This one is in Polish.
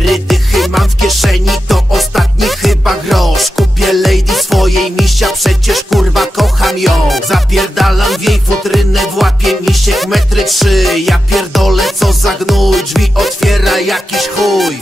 Cztery dychy mam w kieszeni, to ostatni chyba grosz. Kupię lady swojej misia, przecież kurwa kocham ją. Zapierdalam w jej futrynę, włapie misiek metry trzy. Ja pierdolę co za gnój, drzwi otwiera jakiś chuj.